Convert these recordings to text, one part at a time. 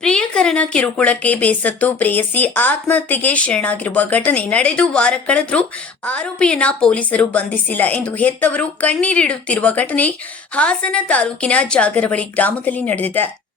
ಪ್ರಿಯಕರನ ಕಿರುಕುಳಕ್ಕೆ ಬೇಸತ್ತು ಪ್ರೇಯಸಿ ಆತ್ಮಹತ್ಯೆಗೆ ಶರಣಾಗಿರುವ ಘಟನೆ ನಡೆದು ವಾರ ಕಳೆದರೂ ಆರೋಪಿಯನ್ನ ಪೊಲೀಸರು ಬಂಧಿಸಿಲ್ಲ ಎಂದು ಹೆತ್ತವರು ಕಣ್ಣೀರಿಡುತ್ತಿರುವ ಘಟನೆ ಹಾಸನ ತಾಲೂಕಿನ ಜಾಗರವಳಿ ಗ್ರಾಮದಲ್ಲಿ ನಡೆದಿದೆ.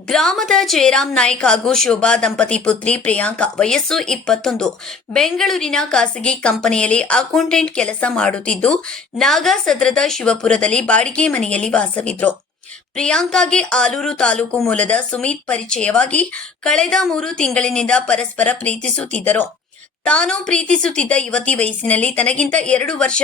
ಗ್ರಾಮದ ಜಯರಾಮ್ ನಾಯ್ಕ್ ಹಾಗೂ ಶೋಭಾ ದಂಪತಿ ಪುತ್ರಿ ಪ್ರಿಯಾಂಕಾ ವಯಸ್ಸು ಇಪ್ಪತ್ತೊಂದು. ಬೆಂಗಳೂರಿನ ಖಾಸಗಿ ಕಂಪನಿಯಲ್ಲಿ ಅಕೌಂಟೆಂಟ್ ಕೆಲಸ ಮಾಡುತ್ತಿದ್ದು ನಾಗಸದ್ರದ ಶಿವಪುರದಲ್ಲಿ ಬಾಡಿಗೆ ಮನೆಯಲ್ಲಿ ವಾಸವಿದ್ರು. ಪ್ರಿಯಾಂಕಾಗೆ ಆಲೂರು ತಾಲೂಕು ಮೂಲದ ಸುಮಿತ್ ಪರಿಚಯವಾಗಿ ಕಳೆದ ಮೂರು ತಿಂಗಳಿನಿಂದ ಪರಸ್ಪರ ಪ್ರೀತಿಸುತ್ತಿದ್ದರು. ತಾನು ಪ್ರೀತಿಸುತ್ತಿದ್ದ ಯುವತಿ ವಯಸ್ಸಿನಲ್ಲಿ ತನಗಿಂತ ಎರಡು ವರ್ಷ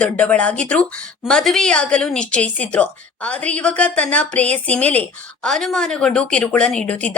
ದೊಡ್ಡವಳಾಗಿದ್ರು ಮದುವೆಯಾಗಲು ನಿಶ್ಚಯಿಸಿದ್ರು. ಆದ್ರೆ ಯುವಕ ತನ್ನ ಪ್ರೇಯಸಿ ಮೇಲೆ ಅನುಮಾನಗೊಂಡು ಕಿರುಕುಳ ನೀಡುತ್ತಿದ್ದ.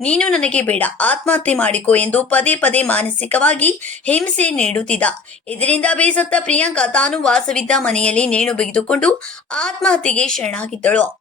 ನೀನು ನನಗೆ ಬೇಡ, ಆತ್ಮಹತ್ಯೆ ಮಾಡಿಕೊ ಎಂದು ಪದೇ ಪದೇ ಮಾನಸಿಕವಾಗಿ ಹಿಂಸೆ ನೀಡುತ್ತಿದ್ದ. ಇದರಿಂದ ಬೇಸತ್ತ ಪ್ರಿಯಾಂಕಾ ತಾನು ವಾಸವಿದ್ದ ಮನೆಯಲ್ಲಿ ನೇಣು ಬಿಗಿದುಕೊಂಡು ಆತ್ಮಹತ್ಯೆಗೆ ಶರಣಾಗಿದ್ದಳು.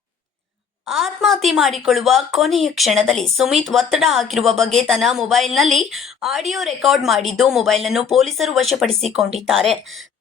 ಆತ್ಮಹತ್ಯೆ ಮಾಡಿಕೊಳ್ಳುವ ಕೊನೆಯ ಕ್ಷಣದಲ್ಲಿ ಸುಮಿತ್ ಒತ್ತಡ ಹಾಕಿರುವ ಬಗ್ಗೆ ತನ್ನ ಮೊಬೈಲ್ನಲ್ಲಿ ಆಡಿಯೋ ರೆಕಾರ್ಡ್ ಮಾಡಿದ್ದು ಮೊಬೈಲ್ನನ್ನು ಪೊಲೀಸರು ವಶಪಡಿಸಿಕೊಂಡಿದ್ದಾರೆ.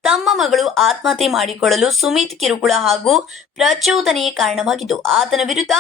ತಮ್ಮ ಮಗಳು ಆತ್ಮಹತ್ಯೆ ಮಾಡಿಕೊಳ್ಳಲು ಸುಮಿತ್ ಕಿರುಕುಳ ಹಾಗೂ ಪ್ರಚೋದನೆಯೇ ಕಾರಣವಾಗಿದ್ದು, ಆತನ ವಿರುದ್ಧ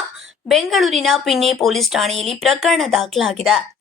ಬೆಂಗಳೂರಿನ ಪಿನ್ನೆ ಪೊಲೀಸ್ ಠಾಣೆಯಲ್ಲಿ ಪ್ರಕರಣ ದಾಖಲಾಗಿದೆ.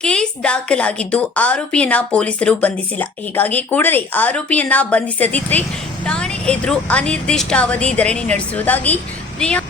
ಕೇಸ್ ದಾಖಲಾಗಿದ್ದು, ಆರೋಪಿಯನ್ನ ಪೊಲೀಸರು ಬಂಧಿಸಿಲ್ಲ. ಹೀಗಾಗಿ ಕೂಡಲೇ ಆರೋಪಿಯನ್ನ ಬಂಧಿಸದಿದ್ದರೆ ಠಾಣೆ ಎದುರು ಅನಿರ್ದಿಷ್ಟಾವಧಿ ಧರಣಿ ನಡೆಸುವುದಾಗಿ ಪ್ರಿಯಾ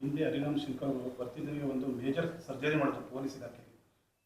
ಹಿಂದೆ ಹರಿರಾಮ್ ಶಂಕರ್ ಅವರು ಬರ್ತಿದ್ದೇವೆ ಒಂದು ಮೇಜರ್ ಸರ್ಜರಿ ಮಾಡಿದ್ರು ಪೊಲೀಸ್ ಇಲಾಖೆ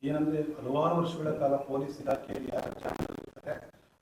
ಏನಂದ್ರೆ ಹಲವಾರು ವರ್ಷಗಳ ಕಾಲ ಪೊಲೀಸ್ ಇಲಾಖೆಯಲ್ಲಿ ಯಾರು ಇರ್ತಾರೆ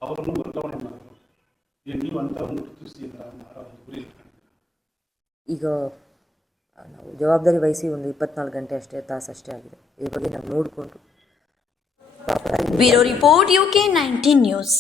ಅವರನ್ನು ವರ್ಗಾವಣೆ ಮಾಡಿದ್ರು. ಈಗ ನೀವು ಅಂತ ಒಂದು ಗುರುತಿಸಿದ್ರ ಒಂದು ಗುರಿ ಇಟ್ಕೊಂಡಿದ್ದೀರಾ. ಈಗ ನಾವು ಜವಾಬ್ದಾರಿ ವಹಿಸಿ ಒಂದು ಇಪ್ಪತ್ನಾಲ್ಕು ಗಂಟೆ ಅಷ್ಟೇ ತಾಸು ಅಷ್ಟೇ ಆಗಿದೆ. ಈ ಬಗ್ಗೆ ನಾವು ನೋಡಿಕೊಂಡು. Bureau report U K nineteen news.